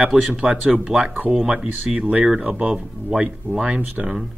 Appalachian Plateau black coal might be seen layered above white limestone.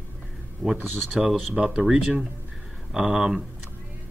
What does this tell us about the region? Um,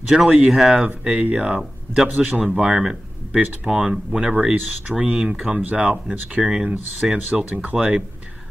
generally, you have a uh, depositional environment based upon whenever a stream comes out and it's carrying sand, silt, and clay.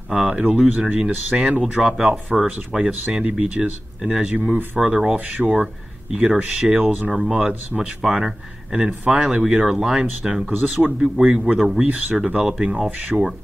Uh, it'll lose energy, and the sand will drop out first. That's why you have sandy beaches. And then as you move further offshore, you get our shales and our muds, much finer. And then finally, we get our limestone, because this would be where, the reefs are developing offshore.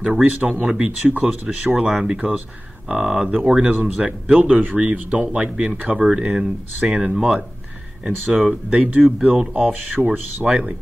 The reefs don't want to be too close to the shoreline because uh, the organisms that build those reefs don't like being covered in sand and mud. And so they do build offshore slightly.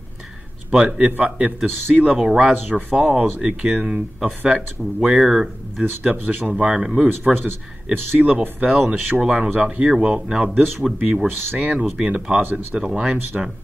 But if if the sea level rises or falls, it can affect where this depositional environment moves. For instance, if sea level fell and the shoreline was out here, well, now this would be where sand was being deposited instead of limestone.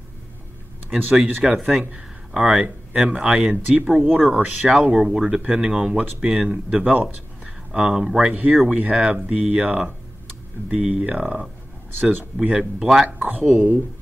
And so you just got to think, all right, am I in deeper water or shallower water, depending on what's being developed? Um, right here we have the uh, the uh, says we had black coal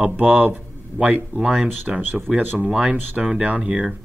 above white limestone. So if we had some limestone down here,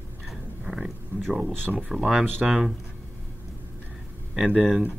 all right, draw a little symbol for limestone. And then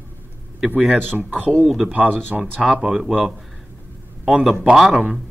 if we had some coal deposits on top of it, well, on the bottom,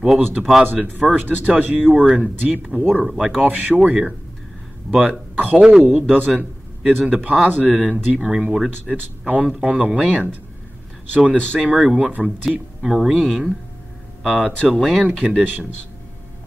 what was deposited first, this tells you you were in deep water, like offshore here. But coal doesn't isn't deposited in deep marine water. It's it's on on the land. So in the same area, we went from deep marine uh, to land conditions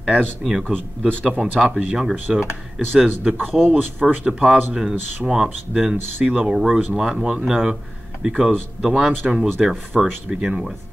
as you know because the stuff on top is younger. So it says the coal was first deposited in the swamps then sea level rose and line. Well no because the limestone was there first to begin with.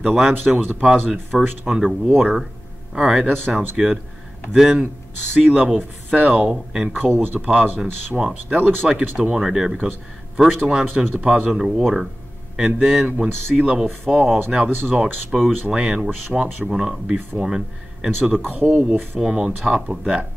The limestone was deposited first underwater. All right that sounds good. Then sea level fell and coal was deposited in swamps. That looks like it's the one right there because first the limestone is deposited underwater and then when sea level falls, now this is all exposed land where swamps are going to be forming, and so the coal will form on top of that.